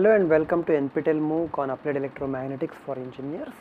Hello and welcome to NPTEL MOOC on Applied Electromagnetics for Engineers.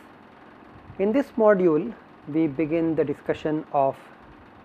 In this module, we begin the discussion of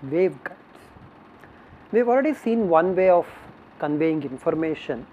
waveguides. We have already seen one way of conveying information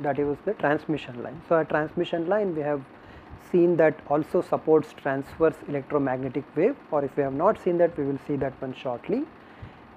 that is the transmission line. So, a transmission line we have seen that also supports transverse electromagnetic wave or if we have not seen that we will see that one shortly.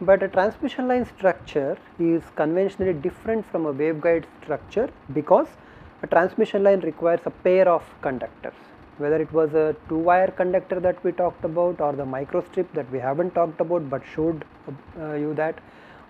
But a transmission line structure is conventionally different from a waveguide structure because a transmission line requires a pair of conductors whether it was a two wire conductor that we talked about or the microstrip that we haven't talked about but showed uh, you that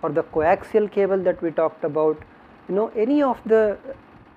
or the coaxial cable that we talked about. You know any of the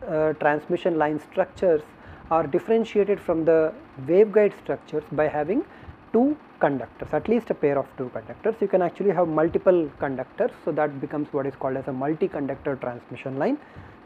uh, transmission line structures are differentiated from the waveguide structures by having two conductors at least a pair of two conductors. You can actually have multiple conductors so that becomes what is called as a multi-conductor transmission line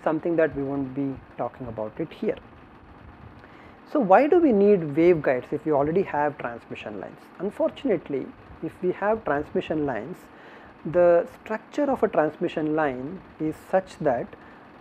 something that we won't be talking about it here. So why do we need waveguides if we already have transmission lines? Unfortunately, if we have transmission lines, the structure of a transmission line is such that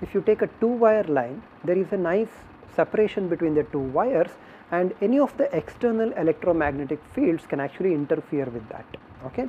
if you take a two wire line, there is a nice separation between the two wires and any of the external electromagnetic fields can actually interfere with that. Okay.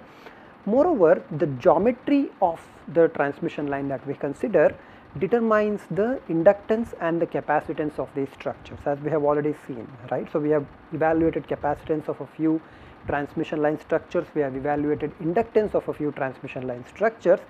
Moreover, the geometry of the transmission line that we consider determines the inductance and the capacitance of these structures as we have already seen right. So, we have evaluated capacitance of a few transmission line structures, we have evaluated inductance of a few transmission line structures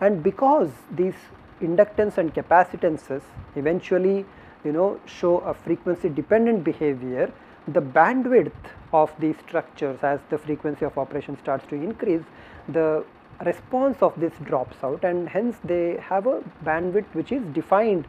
and because these inductance and capacitances eventually you know show a frequency dependent behavior, the bandwidth of these structures as the frequency of operation starts to increase, the response of this drops out and hence they have a bandwidth which is defined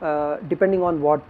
uh, depending on what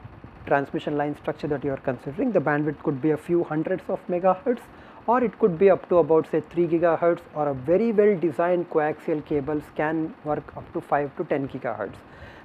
transmission line structure that you are considering. The bandwidth could be a few hundreds of megahertz or it could be up to about say 3 gigahertz or a very well designed coaxial cables can work up to 5 to 10 gigahertz.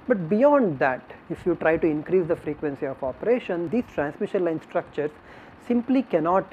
But beyond that if you try to increase the frequency of operation these transmission line structures simply cannot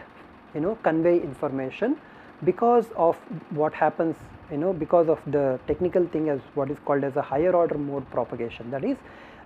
you know convey information because of what happens you know because of the technical thing as what is called as a higher order mode propagation that is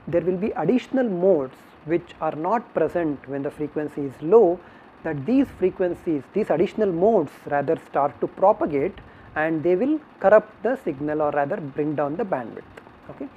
there will be additional modes which are not present when the frequency is low that these frequencies these additional modes rather start to propagate and they will corrupt the signal or rather bring down the bandwidth okay.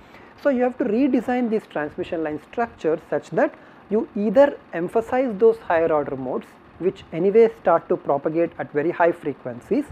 So, you have to redesign these transmission line structures such that you either emphasize those higher order modes which anyway start to propagate at very high frequencies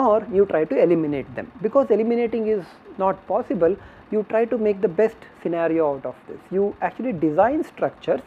or you try to eliminate them. Because eliminating is not possible you try to make the best scenario out of this. You actually design structures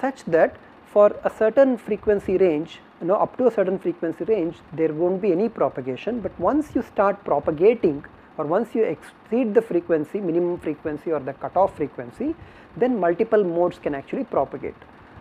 such that for a certain frequency range you know up to a certain frequency range there won't be any propagation. But once you start propagating or once you exceed the frequency minimum frequency or the cutoff frequency then multiple modes can actually propagate.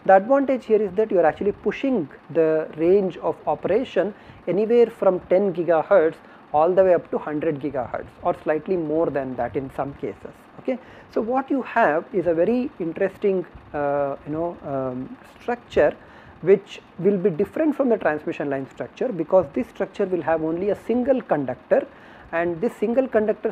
The advantage here is that you are actually pushing the range of operation anywhere from 10 gigahertz all the way up to 100 gigahertz or slightly more than that in some cases. Okay. So, what you have is a very interesting uh, you know um, structure which will be different from the transmission line structure because this structure will have only a single conductor and this single conductor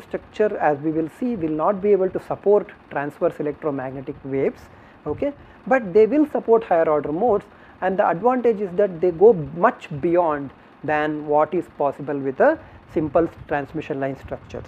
structure as we will see will not be able to support transverse electromagnetic waves okay but they will support higher order modes and the advantage is that they go much beyond than what is possible with the simple transmission line structures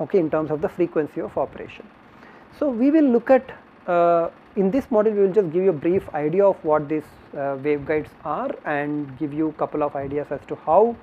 okay in terms of the frequency of operation. So, we will look at uh, in this model we will just give you a brief idea of what these uh, waveguides are and give you couple of ideas as to how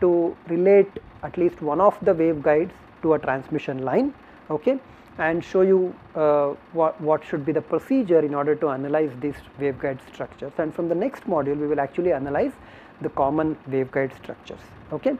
to relate at least one of the waveguides to a transmission line okay and show you uh, what, what should be the procedure in order to analyze these waveguide structures and from the next module we will actually analyze the common waveguide structures okay.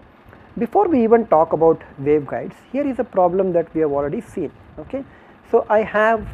Before we even talk about waveguides here is a problem that we have already seen okay. So I have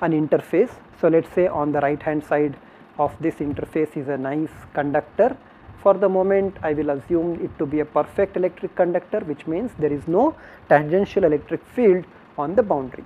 an interface so let us say on the right hand side of this interface is a nice conductor for the moment I will assume it to be a perfect electric conductor which means there is no tangential electric field on the boundary.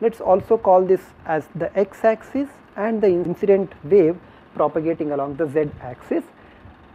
Let us also call this as the x axis and the incident wave propagating along the z axis.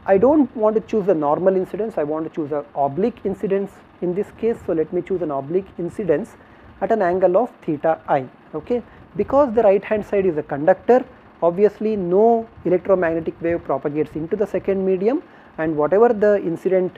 I do not want to choose a normal incidence, I want to choose an oblique incidence in this case. So, let me choose an oblique incidence at an angle of theta i. Okay. because the right hand side is a conductor obviously no electromagnetic wave propagates into the second medium and whatever the incident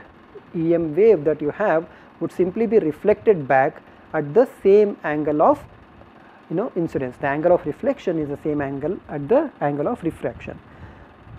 EM wave that you have would simply be reflected back at the same angle of you know incidence. The angle of reflection is the same angle at the angle of refraction.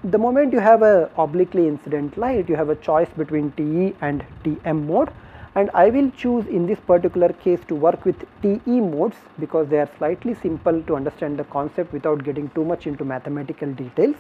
The moment you have a obliquely incident light, you have a choice between TE and TM mode and I will choose in this particular case to work with TE modes because they are slightly simple to understand the concept without getting too much into mathematical details.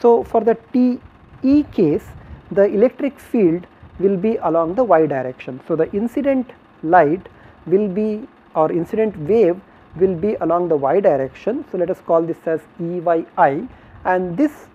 So, for the TE case the electric field will be along the y direction. So, the incident light will be or incident wave will be along the y direction. So, let us call this as EYI and this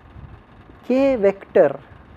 k vector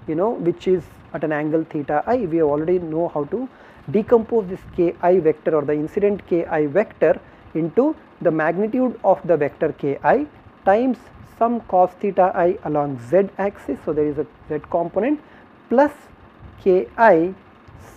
you know which is at an angle theta i we already know how to decompose this ki vector or the incident ki vector into the magnitude of the vector ki times some cos theta i along z axis. So, there is a z component plus ki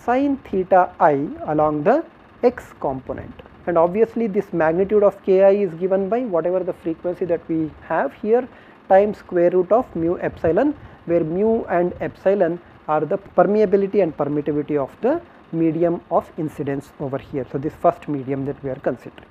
sin theta i along the x component and obviously this magnitude of ki is given by whatever the frequency that we have here times square root of mu epsilon where mu and epsilon are the permeability and permittivity of the medium of incidence over here. So, this first medium that we are considering.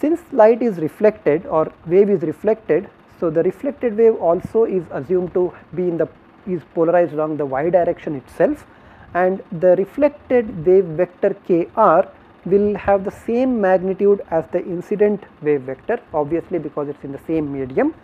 Since light is reflected or wave is reflected, so the reflected wave also is assumed to be in the is polarized along the y direction itself and the reflected wave vector kr will have the same magnitude as the incident wave vector obviously because it is in the same medium.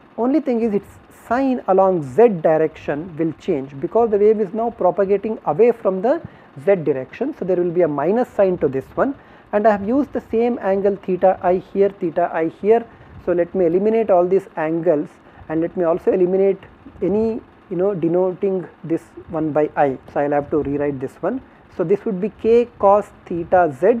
Only thing is its sign along z direction will change because the wave is now propagating away from the z direction. So, there will be a minus sign to this one and I have used the same angle theta i here theta i here. So, let me eliminate all these angles and let me also eliminate any you know denoting this 1 by i. So, I will have to rewrite this one. So, this would be k cos theta z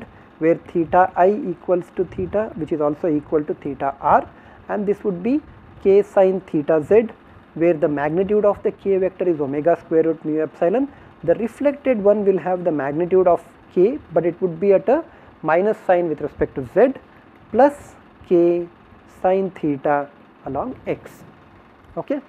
where theta i equals to theta which is also equal to theta r and this would be k sine theta z where the magnitude of the k vector is omega square root mu epsilon. The reflected one will have the magnitude of k but it would be at a minus sign with respect to z plus k sine theta along x. Okay.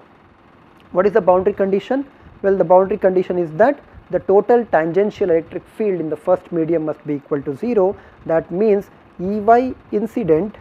What is the boundary condition? Well, the boundary condition is that the total tangential electric field in the first medium must be equal to 0. That means Ey incident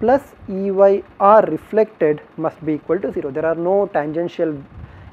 plus EYR reflected must be equal to 0. There are no tangential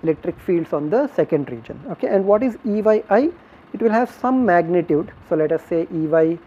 electric fields on the second region. Okay. And what is EYI? It will have some magnitude. So, let us say EY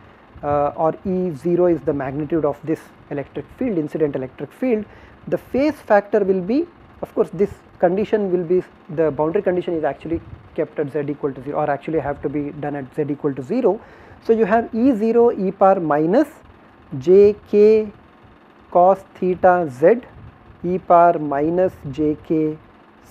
uh, or E0 is the magnitude of this electric field, incident electric field. The phase factor will be of course, this condition will be the boundary condition is actually kept at z equal to 0 or actually have to be done at z equal to 0. So, you have E0 e power minus j k cos theta z e power minus jk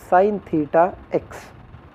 sin theta x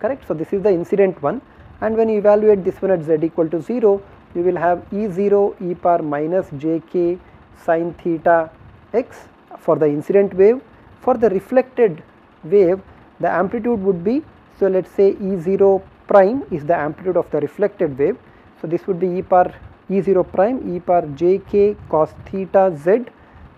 correct. So, this is the incident one and when you evaluate this one at z equal to 0 you will have E0 e power minus jk sin theta x for the incident wave. For the reflected wave the amplitude would be so let us say E0 prime is the amplitude of the reflected wave. So, this would be e power E0 prime e power jk cos theta z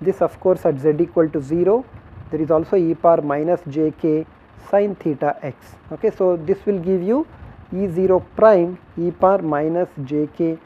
this of course at z equal to 0 there is also e power minus jk sin theta x. Okay so this will give you e0 prime e power minus jk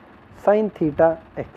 sin theta x.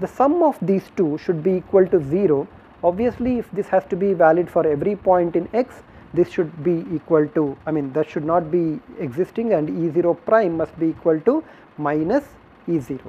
The sum of these two should be equal to 0 obviously if this has to be valid for every point in x this should be equal to I mean that should not be existing and E0 prime must be equal to minus E0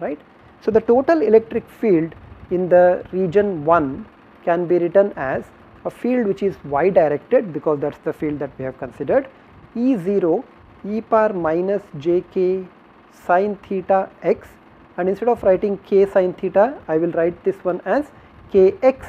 right. So, the total electric field in the region 1 can be written as a field which is y directed because that is the field that we have considered. E0 e power minus jk sin theta x. And instead of writing k sin theta I will write this one as kx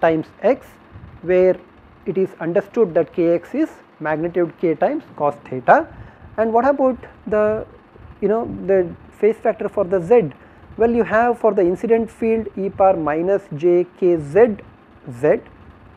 times x where it is understood that kx is magnitude k times cos theta. And what about the you know the phase factor for the z well, you have for the incident field e power minus j k z z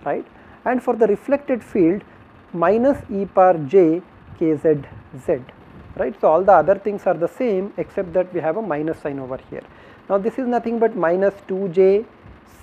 right and for the reflected field minus e power j k z z right. So, all the other things are the same except that we have a minus sign over here. Now, this is nothing but minus 2 j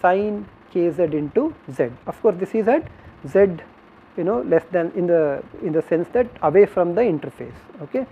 sine kz into z. Of course, this is at z you know less than in the in the sense that away from the interface. Okay.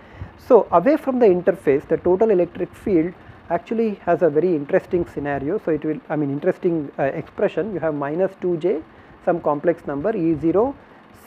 So, away from the interface the total electric field actually has a very interesting scenario. So, it will I mean interesting uh, expression you have minus 2j some complex number E0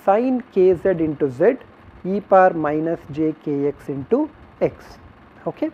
sine kz into z e power minus j kx into x. Okay.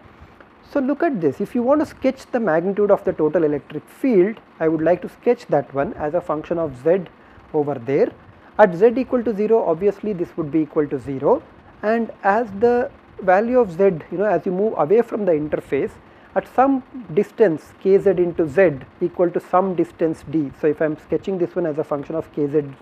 So, look at this if you want to sketch the magnitude of the total electric field I would like to sketch that one as a function of z over there at z equal to 0 obviously this would be equal to 0 and as the value of z you know as you move away from the interface at some distance kz into z equal to some distance d. So, if I am sketching this one as a function of kz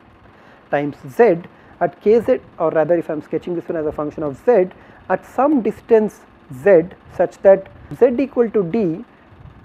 times z at kz or rather if I am sketching this one as a function of z at some distance z such that z equal to d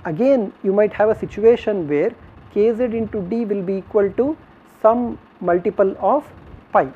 again you might have a situation where kz into d will be equal to some multiple of pi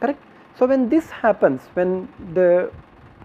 correct. So, when this happens when the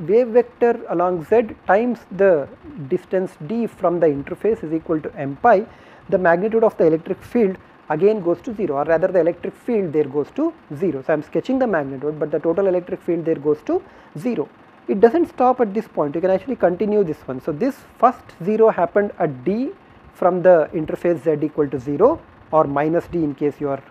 wave vector along z times the distance d from the interface is equal to m pi the magnitude of the electric field again goes to 0 or rather the electric field there goes to 0. So, I am sketching the magnitude but the total electric field there goes to 0. It does not stop at this point you can actually continue this one. So, this first 0 happened at d from the interface z equal to 0 or minus d in case you are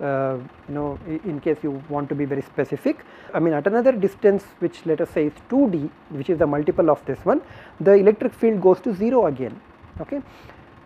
uh, you know in case you want to be very specific. I mean at another distance which let us say is 2d which is the multiple of this one the electric field goes to 0 again okay.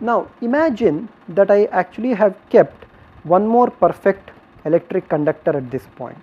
Now imagine that I actually have kept one more perfect electric conductor at this point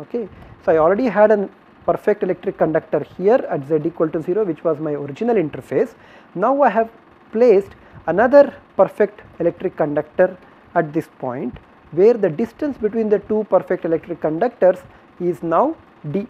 okay. So I already had a perfect electric conductor here at z equal to 0 which was my original interface. Now I have placed another perfect electric conductor at this point where the distance between the two perfect electric conductors is now d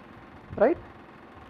right.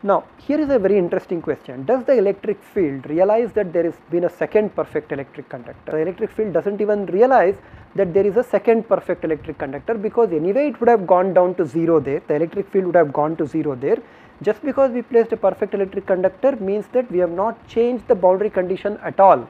Now here is a very interesting question. Does the electric field realize that there has been a second perfect electric conductor? The electric field does not even realize that there is a second perfect electric conductor because anyway it would have gone down to 0 there. The electric field would have gone to 0 there. Just because we placed a perfect electric conductor means that we have not changed the boundary condition at all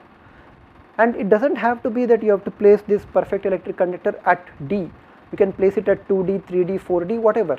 and it does not have to be that you have to place this perfect electric conductor at D, you can place it at 2D, 3D, 4D whatever.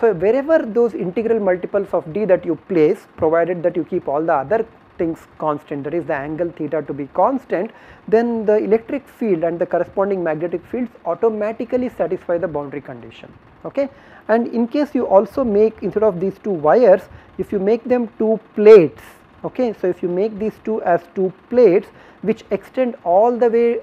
So, wherever those integral multiples of D that you place provided that you keep all the other things constant that is the angle theta to be constant then the electric field and the corresponding magnetic fields automatically satisfy the boundary condition okay. And in case you also make instead of these two wires if you make them two plates okay. So, if you make these two as two plates which extend all the way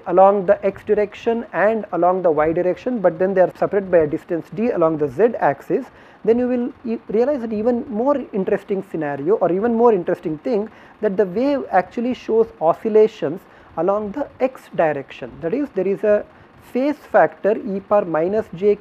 along the x direction and along the y direction, but then they are separated by a distance d along the z axis, then you will realize that even more interesting scenario or even more interesting thing that the wave actually shows oscillations along the x direction. That is there is a phase factor e power minus j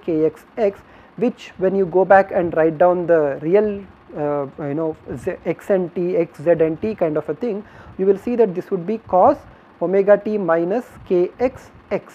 which when you go back and write down the real uh, you know z, x and t, x, z and t kind of a thing, you will see that this would be cos omega t minus k x x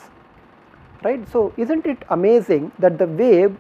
right. So, is not it amazing that the wave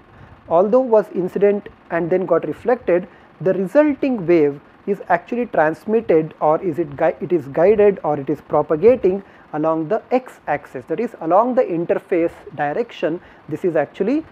although was incident and then got reflected the resulting wave is actually transmitted or is it it is guided or it is propagating along the x axis that is along the interface direction this is actually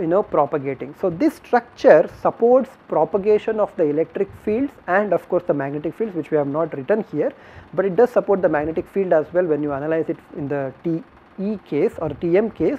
you know propagating. So, this structure supports propagation of the electric fields and of course, the magnetic fields which we have not written here, but it does support the magnetic field as well when you analyze it in the TE case or TM case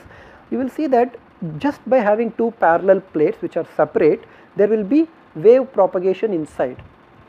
you will see that just by having two parallel plates which are separate there will be wave propagation inside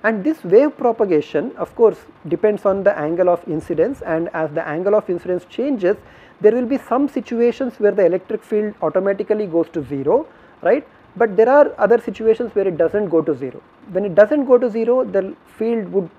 and this wave propagation of course depends on the angle of incidence and as the angle of incidence changes there will be some situations where the electric field automatically goes to 0 right? But there are other situations where it does not go to 0 when it does not go to 0 the field would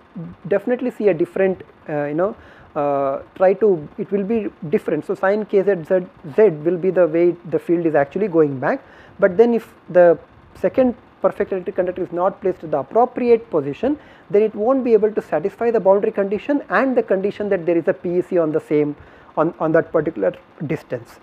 definitely see a different uh, you know uh, try to it will be different. So sine kz z, will be the way the field is actually going back. But then if the second perfect electric conductor is not placed at the appropriate position then it will not be able to satisfy the boundary condition and the condition that there is a PEC on the same on, on that particular distance.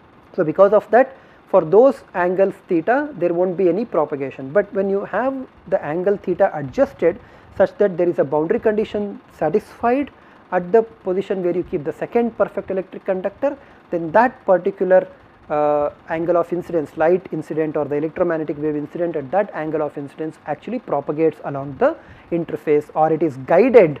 So, because of that for those angles theta there will not be any propagation, but when you have the angle theta adjusted such that there is a boundary condition satisfied at the position where you keep the second perfect electric conductor then that particular uh, angle of incidence light incident or the electromagnetic wave incident at that angle of incidence actually propagates along the interface or it is guided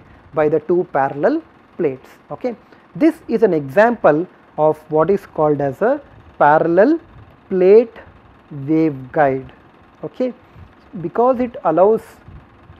by the two parallel plates okay. This is an example of what is called as a parallel plate waveguide okay because it allows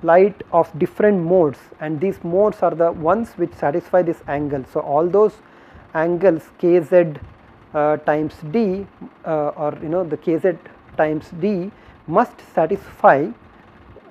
light of different modes and these modes are the ones which satisfy this angle. So, all those angles kz uh, times d uh, or you know the kz times d must satisfy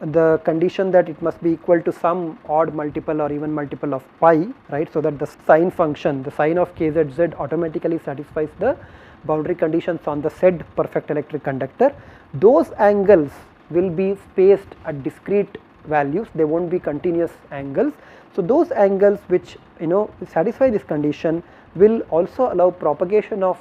the condition that it must be equal to some odd multiple or even multiple of pi right. So, that the sine function the sine of kzz automatically satisfies the boundary conditions on the said perfect electric conductor. Those angles will be spaced at discrete values they will not be continuous angles. So, those angles which you know satisfy this condition will also allow propagation of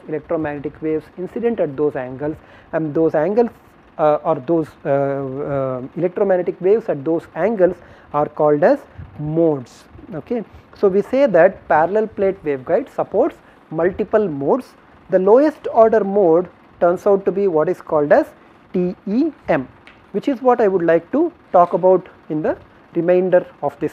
electromagnetic waves incident at those angles and those angles uh, or those uh, uh, electromagnetic waves at those angles are called as modes. Okay. So, we say that parallel plate waveguide supports multiple modes. The lowest order mode turns out to be what is called as TEM which is what I would like to talk about in the remainder of this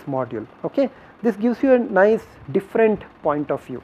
module. Okay. This gives you a nice different point of view.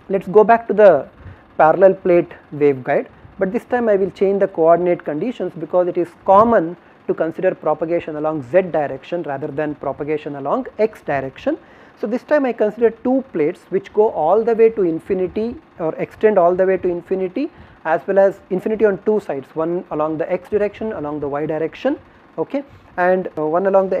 Let us go back to the parallel plate waveguide but this time I will change the coordinate conditions because it is common to consider propagation along z direction rather than propagation along x direction. So, this time I consider two plates which go all the way to infinity or extend all the way to infinity as well as infinity on two sides one along the x direction along the y direction okay and uh, one along the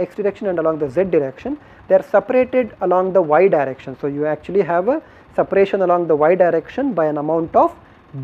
x direction and along the z direction they are separated along the y direction. So, you actually have a separation along the y direction by an amount of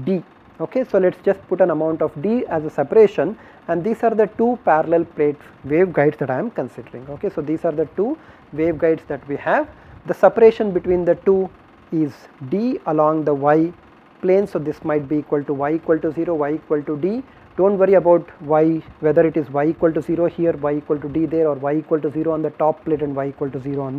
d okay. So, let us just put an amount of d as a separation and these are the two parallel plate waveguides that I am considering okay. So, these are the two waveguides that we have the separation between the two is d along the y plane. So, this might be equal to y equal to 0 y equal to d do not worry about y whether it is y equal to 0 here y equal to d there or y equal to 0 on the top plate and y equal to 0 on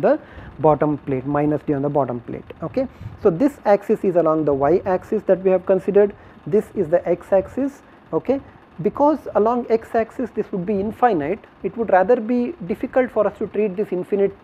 the bottom plate minus d on the bottom plate okay. So, this axis is along the y axis that we have considered this is the x axis okay? Because along x axis this would be infinite it would rather be difficult for us to treat this infinite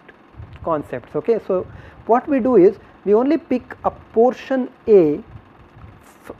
concepts okay? So what we do is we only pick a portion a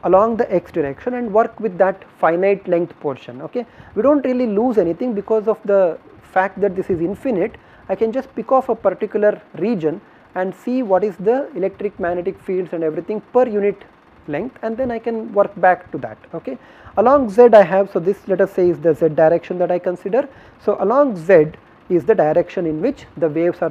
along the x direction and work with that finite length portion okay? We don't really lose anything because of the fact that this is infinite. I can just pick off a particular region and see what is the electric magnetic fields and everything per unit length and then I can work back to that okay. Along z I have so this let us say is the z direction that I consider. So along z is the direction in which the waves are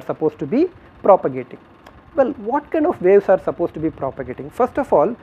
supposed to be propagating. Well what kind of waves are supposed to be propagating? First of all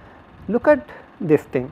look at this thing.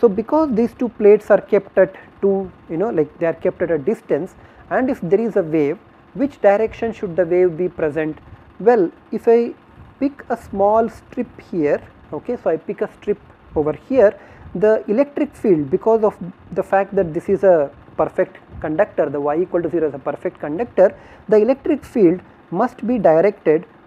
So because these two plates are kept at two you know like they are kept at a distance and if there is a wave which direction should the wave be present? Well if I pick a small strip here okay. So, I pick a strip over here the electric field because of the fact that this is a perfect conductor the y equal to 0 is a perfect conductor the electric field must be directed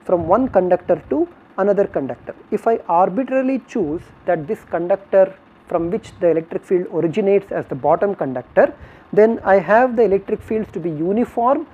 from one conductor to another conductor. If I arbitrarily choose that this conductor from which the electric field originates as the bottom conductor then I have the electric fields to be uniform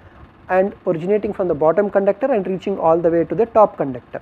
and originating from the bottom conductor and reaching all the way to the top conductor.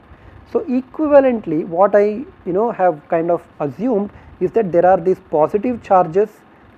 So, equivalently what I you know have kind of assumed is that there are these positive charges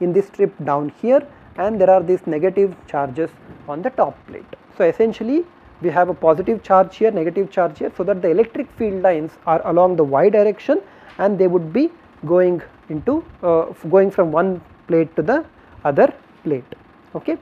in this strip down here and there are these negative charges on the top plate. So, essentially we have a positive charge here negative charge here so that the electric field lines are along the y direction and they would be going into uh, going from one plate to the other plate okay.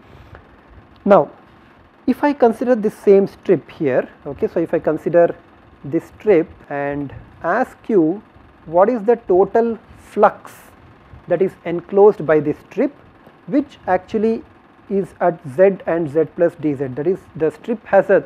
Now if I consider this same strip here okay so if I consider this strip and ask you what is the total flux that is enclosed by this strip which actually is at z and z plus dz that is the strip has a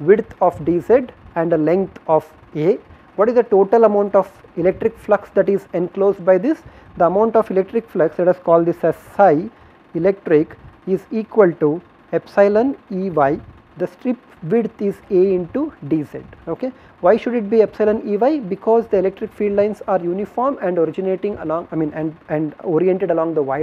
width of dz and a length of a. What is the total amount of electric flux that is enclosed by this? The amount of electric flux let us call this as psi electric is equal to epsilon E y the strip width is A into dz okay. Why should it be epsilon Ey? Because the electric field lines are uniform and originating along I mean and, and oriented along the y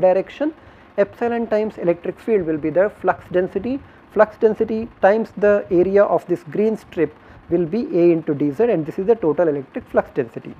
direction epsilon times electric field will be the flux density flux density times the area of this green strip will be A into dz and this is the total electric flux density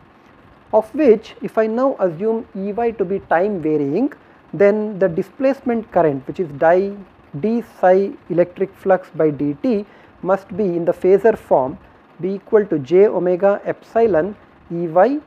of which if I now assume Ey to be time varying then the displacement current which is di d psi electric flux by dt must be in the phasor form be equal to j omega epsilon Ey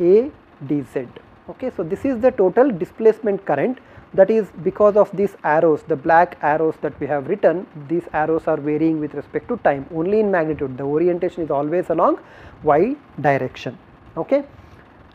A dz. Okay, so this is the total displacement current that is because of these arrows the black arrows that we have written these arrows are varying with respect to time only in magnitude the orientation is always along y direction. Okay.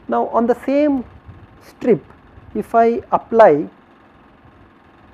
Now on the same strip if I apply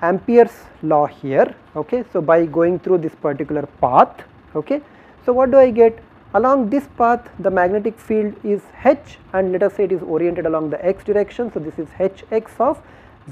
Ampere's law here okay? So by going through this particular path okay? So what do I get? Along this path the magnetic field is H and let us say it is oriented along the x direction. So this is Hx of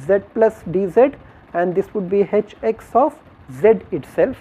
z plus dz and this would be Hx of z itself.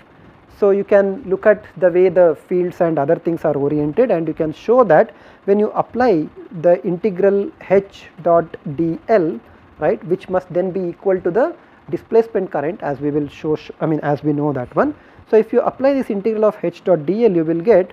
So you can look at the way the fields and other things are oriented and you can show that when you apply the integral h dot dl right which must then be equal to the displacement current as we will show I mean as we know that one. So, if you apply this integral of h dot dl you will get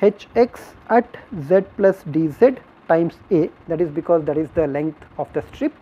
hx at z plus dz times a that is because that is the length of the strip.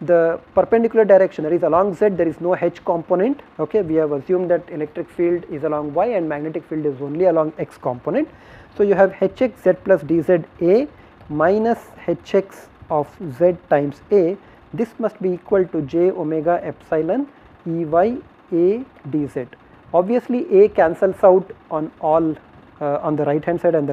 The perpendicular direction that is along z there is no h component okay we have assumed that electric field is along y and magnetic field is only along x component. So, you have hx z plus dz a minus hx of z times a this must be equal to j omega epsilon E y a d z. Obviously, a cancels out on all uh, on the right hand side and the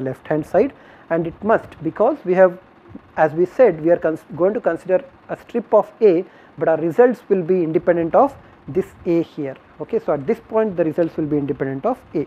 left hand side and it must because we have as we said we are going to consider a strip of A, but our results will be independent of this A here. Okay, so at this point the results will be independent of A.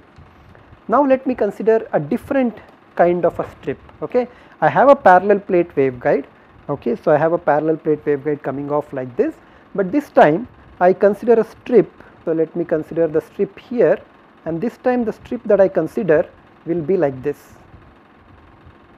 Now let me consider a different kind of a strip. Okay, I have a parallel plate waveguide okay so i have a parallel plate waveguide coming off like this but this time i consider a strip. So let me consider the strip here and this time the strip that i consider will be like this.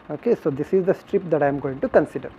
Okay so this is the strip that i am going to consider.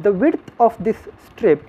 The width of this strip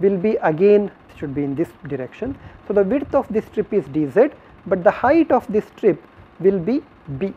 will be again should be in this direction. So the width of this strip is dz but the height of this strip will be b.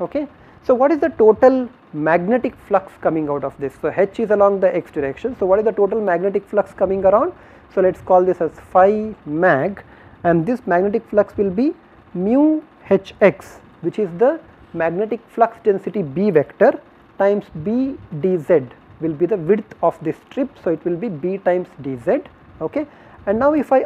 Okay so what is the total magnetic flux coming out of this. So, H is along the x direction. So, what is the total magnetic flux coming around? So, let us call this as phi mag and this magnetic flux will be mu Hx which is the magnetic flux density B vector times B dz will be the width of this strip. So, it will be B times dz okay. And now if I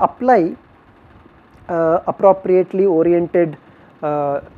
apply uh, appropriately oriented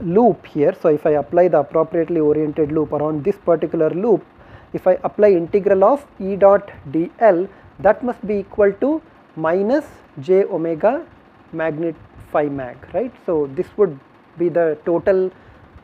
loop here. So, if I apply the appropriately oriented loop around this particular loop, if I apply integral of E dot dl that must be equal to minus j omega magnet phi mag right. So, this would be the total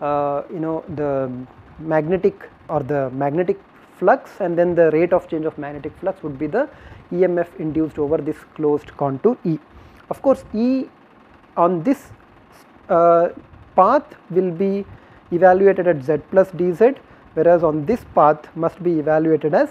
uh, you know the magnetic or the magnetic flux and then the rate of change of magnetic flux would be the EMF induced over this closed contour E. Of course, E on this uh, path will be evaluated at z plus dz whereas on this path must be evaluated as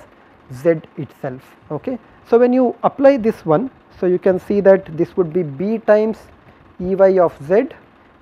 z itself okay. So when you apply this one so you can see that this would be b times Ey of z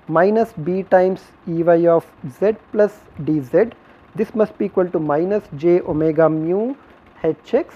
minus b times Ey of z plus dz this must be equal to minus j omega mu hx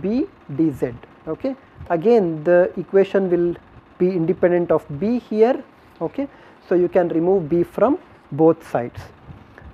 b dz okay. Again the equation will be independent of b here okay so, you can remove b from both sides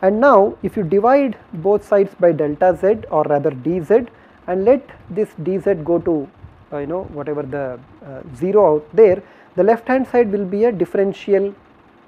and now if you divide both sides by delta z or rather dz and let this dz go to uh, you know whatever the uh, 0 out there the left hand side will be a differential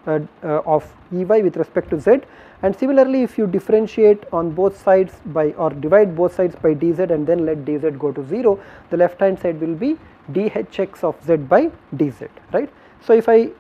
uh, uh of Ey with respect to z and similarly if you differentiate on both sides by or divide both sides by dz and then let dz go to 0 the left hand side will be dhx of z by dz right. So, if I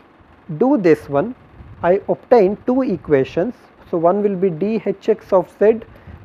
do this one I obtain two equations. So, one will be dHx of z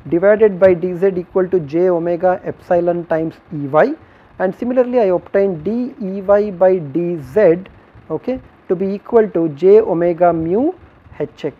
divided by dz equal to j omega epsilon times Ey and similarly I obtain dEy by dz okay, to be equal to j omega mu hx.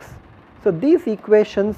So, these equations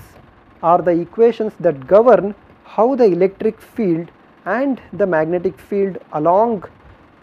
are the equations that govern how the electric field and the magnetic field along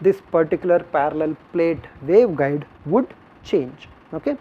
this particular parallel plate waveguide would change. Okay.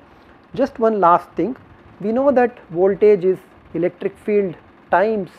Just one last thing, we know that voltage is electric field times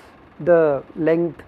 the length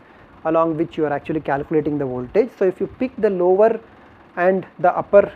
along which you are actually calculating the voltage. So, if you pick the lower and the upper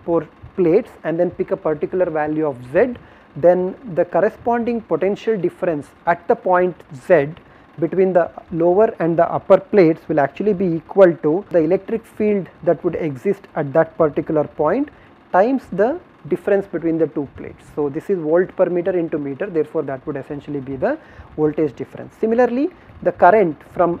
plates and then pick a particular value of Z, then the corresponding potential difference at the point Z between the lower and the upper plates will actually be equal to the electric field that would exist at that particular point times the difference between the two plates. So, this is volt per meter into meter therefore, that would essentially be the voltage difference. Similarly, the current from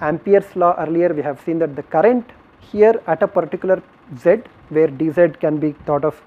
Ampere's law earlier we have seen that the current here at a particular z where dz can be thought of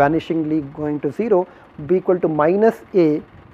vanishingly going to 0 be equal to minus a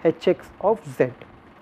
hx of z.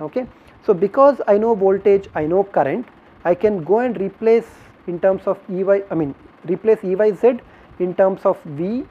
Okay. So, because I know voltage, I know current, I can go and replace in terms of Ey, I mean replace Eyz in terms of V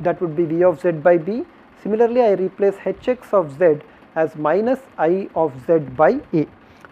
that would be V of z by B. Similarly, I replace Hx of z as minus I of z by A.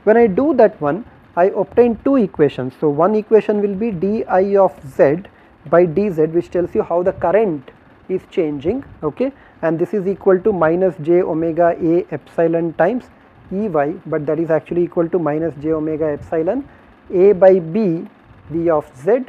When I do that one, I obtain two equations. So, one equation will be di of z by dz which tells you how the current is changing okay and this is equal to minus j omega a epsilon times Ey but that is actually equal to minus j omega epsilon a by b v of z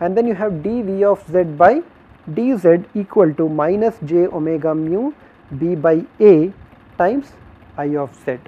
and then you have dv of z by dz equal to minus j omega mu b by a times i of z.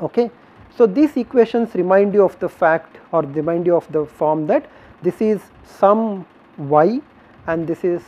Okay. So, these equations remind you of the fact or remind you of the form that this is some y and this is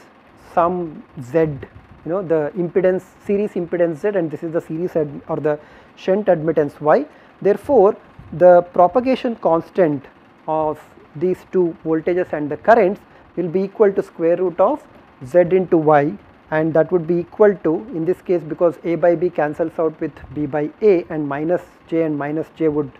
some z you know the impedance series impedance z and this is the series or the shunt admittance y. Therefore, the propagation constant of these two voltages and the currents will be equal to square root of z into y and that would be equal to in this case because a by b cancels out with b by a and minus j and minus j would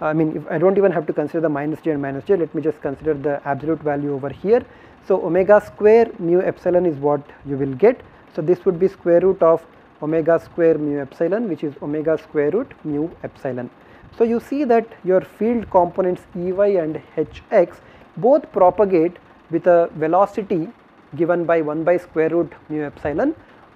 I mean if I do not even have to consider the minus j and minus j let me just consider the absolute value over here. So, omega square mu epsilon is what you will get. So, this would be square root of omega square mu epsilon which is omega square root mu epsilon. So, you see that your field components Ey and Hx both propagate with a velocity given by 1 by square root mu epsilon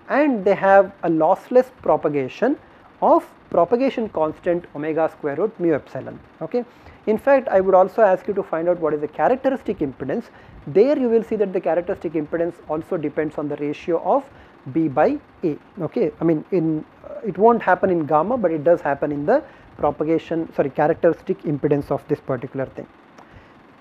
and they have a lossless propagation of propagation constant omega square root mu epsilon. Okay. In fact, I would also ask you to find out what is the characteristic impedance. There you will see that the characteristic impedance also depends on the ratio of B by A. Okay, I mean in uh, it won't happen in gamma, but it does happen in the propagation sorry characteristic impedance of this particular thing.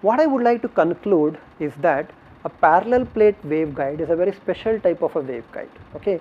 What I would like to conclude is that a parallel plate waveguide is a very special type of a waveguide. Okay,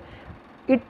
it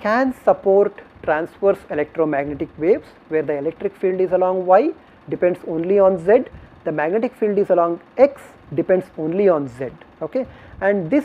can support transverse electromagnetic waves where the electric field is along y depends only on z, the magnetic field is along x depends only on z. Okay, and this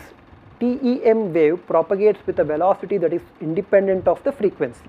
TEM wave propagates with a velocity that is independent of the frequency.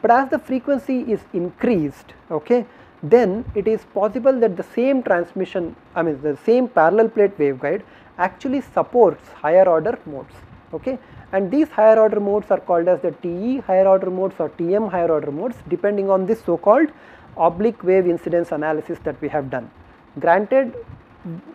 But as the frequency is increased, okay, then it is possible that the same transmission, I mean the same parallel plate waveguide actually supports higher order modes, okay. And these higher order modes are called as the TE higher order modes or TM higher order modes depending on this so called oblique wave incidence analysis that we have done. Granted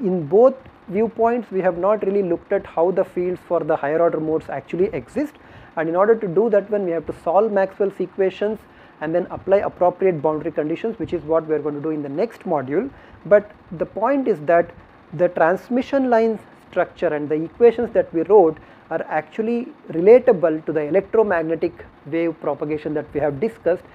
in both viewpoints we have not really looked at how the fields for the higher order modes actually exist and in order to do that one we have to solve Maxwell's equations and then apply appropriate boundary conditions which is what we are going to do in the next module. But the point is that the transmission line structure and the equations that we wrote are actually relatable to the electromagnetic wave propagation that we have discussed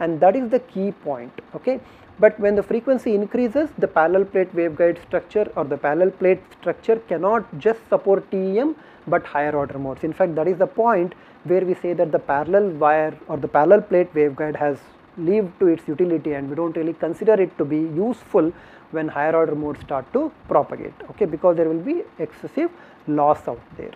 and that is the key point okay but when the frequency increases the parallel plate waveguide structure or the parallel plate structure cannot just support TEM but higher order modes. In fact, that is the point where we say that the parallel wire or the parallel plate waveguide has lived to its utility and we do not really consider it to be useful when higher order modes start to propagate okay because there will be excessive loss out there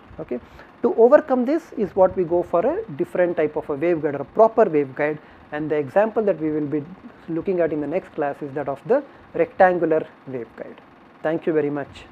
okay. To overcome this is what we go for a different type of a waveguide or a proper waveguide and the example that we will be looking at in the next class is that of the rectangular waveguide. Thank you very much.